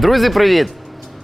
Друзі, привіт!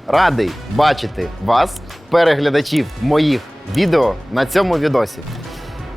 Радий бачити вас, переглядачів моїх відео на цьому відосі.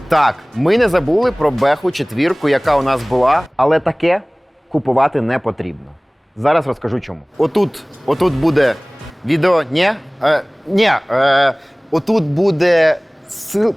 Так, ми не забули про беху четвірку, яка у нас була, але таке купувати не потрібно. Зараз розкажу чому. Отут, отут буде відео. Ні, е, ні, е, отут буде сил.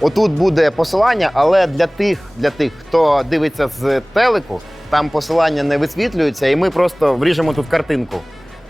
Отут буде посилання, але для тих, для тих, хто дивиться з телеку, там посилання не висвітлюється, і ми просто вріжемо тут картинку.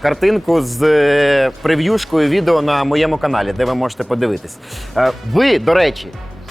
Картинку з е, прев'юшкою відео на моєму каналі, де ви можете подивитись. Е, Ви, до речі,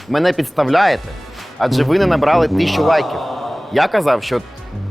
мене підставляєте, адже ви не набрали тисячу лайків. Я казав, що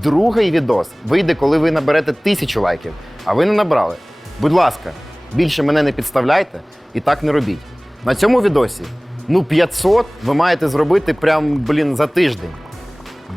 другий відос вийде, коли ви наберете тисячу лайків, а ви не набрали. Будь ласка, більше мене не підставляйте і так не робіть. На цьому відосі ну 500 ви маєте зробити прям, блін, за тиждень.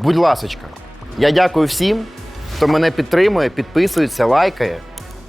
Будь ласочка. Я дякую всім, хто мене підтримує, підписується, лайкає.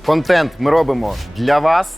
Контент ми робимо для вас.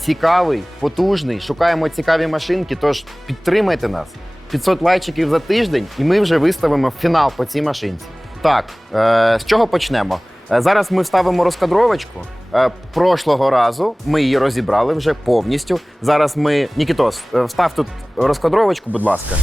Цікавий, потужний. Шукаємо цікаві машинки. Тож підтримайте нас. 500 лайчиків за тиждень, і ми вже виставимо фінал по цій машинці. Так, е, з чого почнемо? Е, Зараз ми вставимо розкадровочку. Е, прошлого разу ми її розібрали вже повністю. Зараз ми. Нікітос, е, встав тут розкадровочку, будь ласка.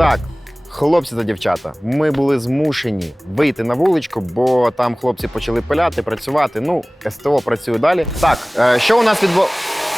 Так, хлопці та дівчата, ми були змушені вийти на вуличку, бо там хлопці почали пиляти, працювати. Ну, СТО працює далі. Так, е, що у нас відбу...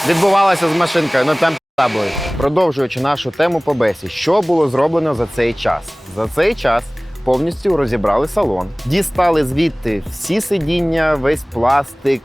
відбувалося з машинкою? Ну там таблою. Продовжуючи нашу тему по бесі, що було зроблено за цей час? За цей час повністю розібрали салон, дістали звідти всі сидіння, весь пластик,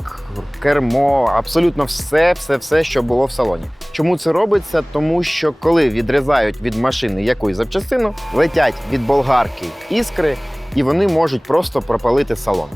кермо, абсолютно все, все, все, що було в салоні. Чому це робиться? Тому що коли відрізають від машини якусь запчастину, летять від болгарки іскри, і вони можуть просто пропалити салон.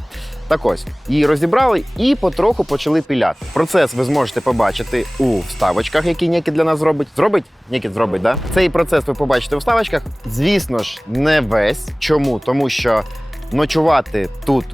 Так ось її розібрали і потроху почали піляти. Процес ви зможете побачити у вставочках, які Нєкіт для нас зробить. Зробить? Нєкіт зробить, да? Цей процес ви побачите у вставочках. Звісно ж, не весь. Чому? Тому що ночувати тут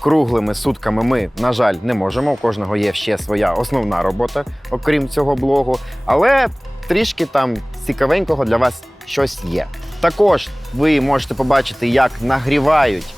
круглими сутками ми, на жаль, не можемо. У кожного є ще своя основна робота, окрім цього блогу. Але трішки там цікавенького для вас щось є. Також ви можете побачити, як нагрівають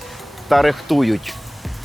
та рихтують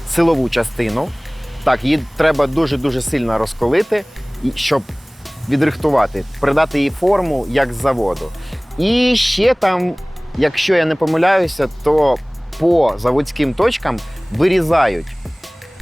силову частину. Так, її треба дуже-дуже сильно розколити, щоб відрихтувати, придати їй форму як з заводу. І ще там, якщо я не помиляюся, то по заводським точкам вирізають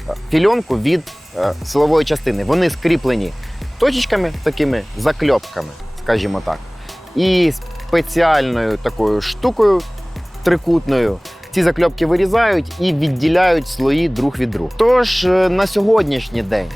е, фільонку від е, силової частини. Вони скріплені точечками, такими закльопками, скажімо так. І спеціальною такою штукою трикутною ці закльопки вирізають і відділяють слої друг від друга. Тож е, на сьогоднішній день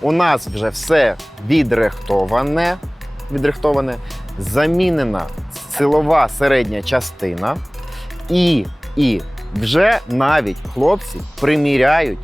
у нас вже все відрихтоване, відрихтоване, замінена силова середня частина, і, і вже навіть хлопці приміряють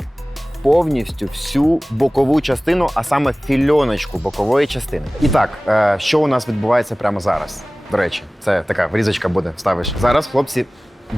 повністю всю бокову частину, а саме фільоночку бокової частини. І так, е, що у нас відбувається прямо зараз? До речі, це така врізочка буде, вставиш. Зараз хлопці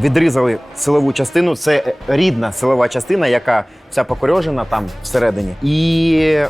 відрізали силову частину. Це рідна силова частина, яка вся покорьожена там всередині. І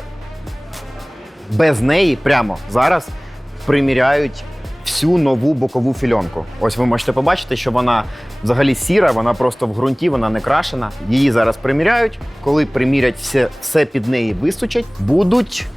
без неї прямо зараз приміряють всю нову бокову фільонку. Ось ви можете побачити, що вона взагалі сіра, вона просто в ґрунті, вона не крашена. Її зараз приміряють. Коли примірять все, все під неї висучать, будуть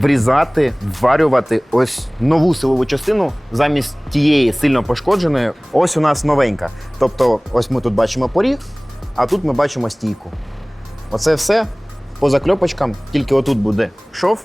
врізати, вварювати ось нову силову частину замість тієї сильно пошкодженої. Ось у нас новенька. Тобто, ось ми тут бачимо поріг, а тут ми бачимо стійку. Оце все по закльопочкам, тільки отут буде шов,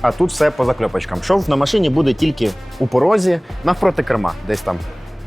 а тут все по закльопочкам. Шов на машині буде тільки у порозі, навпроти керма, десь там,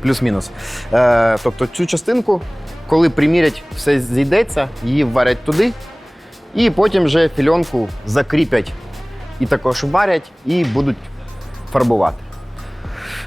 плюс-мінус. Е, тобто цю частинку, коли примірять, все зійдеться, її варять туди, і потім вже фільонку закріпять і також варять, і будуть фарбувати.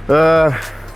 Е,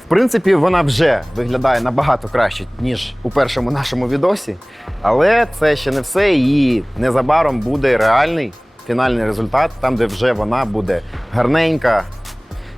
в принципі, вона вже виглядає набагато краще, ніж у першому нашому відосі. Але це ще не все. І незабаром буде реальний фінальний результат, там, де вже вона буде гарненька,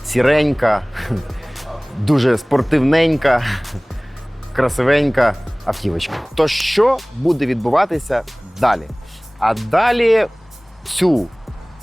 сіренька, дуже спортивненька, красивенька автівочка. То що буде відбуватися далі? А далі цю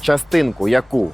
частинку, яку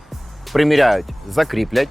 приміряють, закріплять,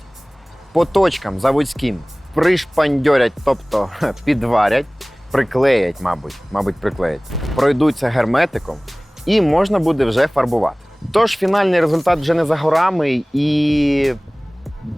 по точкам заводським пришпандьорять, тобто підварять, приклеять, мабуть, мабуть, приклеять, пройдуться герметиком, і можна буде вже фарбувати. Тож фінальний результат вже не за горами, і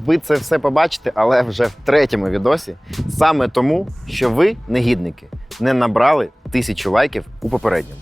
ви це все побачите, але вже в третьому відосі. Саме тому, що ви, негідники, не набрали тисячу лайків у попередньому.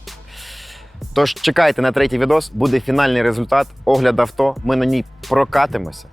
Тож чекайте на третій відос, буде фінальний результат, огляд авто. Ми на ній прокатимося,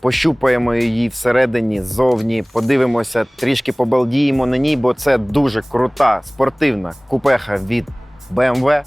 пощупаємо її всередині, ззовні, подивимося, трішки побалдіємо на ній, бо це дуже крута спортивна купеха від BMW.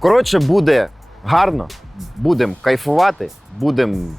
Коротше, буде гарно, будемо кайфувати, будемо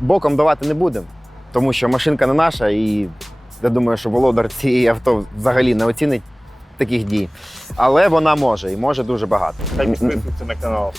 боком давати не будемо, тому що машинка не наша, і я думаю, що володар цієї авто взагалі не оцінить таких дій. Але вона може і може дуже багато. Хай підписуються на канал.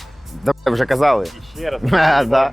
Давай вже казали. І ще раз. Да.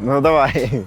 Ну давай.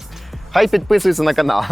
Хай підписуються на канал.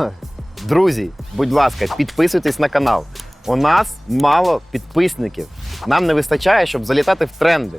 Друзі, будь ласка, підписуйтесь на канал. У нас мало підписників. Нам не вистачає, щоб залітати в тренди.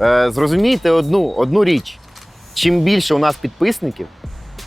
Е, зрозумійте одну, одну річ: чим більше у нас підписників,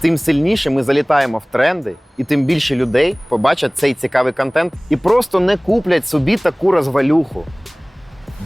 тим сильніше ми залітаємо в тренди, і тим більше людей побачать цей цікавий контент і просто не куплять собі таку розвалюху.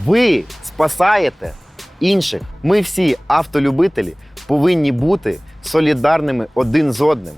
Ви спасаєте інших. Ми всі автолюбителі повинні бути солідарними один з одним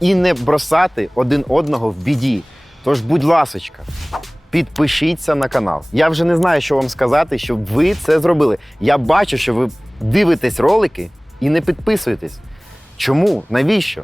і не бросати один одного в біді. Тож, будь ласочка, підпишіться на канал. Я вже не знаю, що вам сказати, щоб ви це зробили. Я бачу, що ви дивитесь ролики і не підписуєтесь. Чому? Навіщо?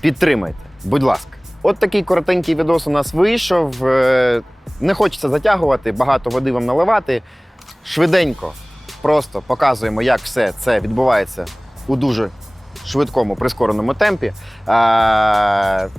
Підтримайте, будь ласка. От такий коротенький відос у нас вийшов. Е, Не хочеться затягувати, багато води вам наливати. Швиденько, просто показуємо, як все це відбувається у дуже швидкому прискореному темпі. Е,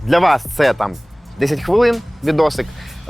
Для вас це там 10 хвилин відосик.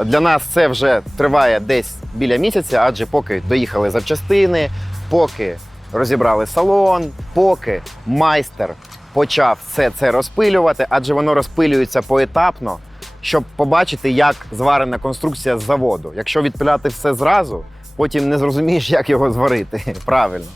Для нас це вже триває десь біля місяця, адже поки доїхали запчастини, поки розібрали салон, поки майстер почав все це розпилювати, адже воно розпилюється поетапно, щоб побачити, як зварена конструкція з заводу. Якщо відпиляти все зразу, потім не зрозумієш, як його зварити. Правильно.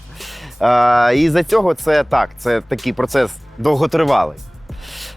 Е, і за цього це так, це такий процес довготривалий.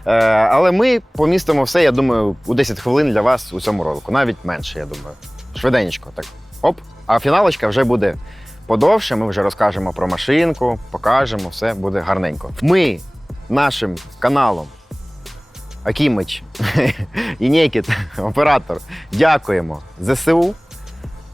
Е, але ми помістимо все, я думаю, у 10 хвилин для вас у цьому ролику. Навіть менше, я думаю. Швиденько, так. Оп. А фіналочка вже буде подовше. Ми вже розкажемо про машинку, покажемо, все буде гарненько. Ми нашим каналом Акімич і Нєкіт, оператор, дякуємо ЗСУ,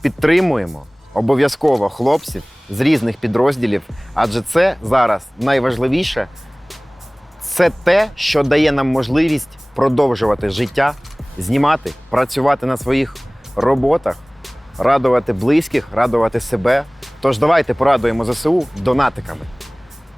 підтримуємо обов'язково хлопців з різних підрозділів, адже це зараз найважливіше це те, що дає нам можливість продовжувати життя, знімати, працювати на своїх роботах, радувати близьких, радувати себе. Тож давайте порадуємо ЗСУ донатиками.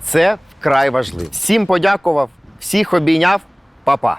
Це вкрай важливо. Всім подякував, всіх обійняв, Па-па!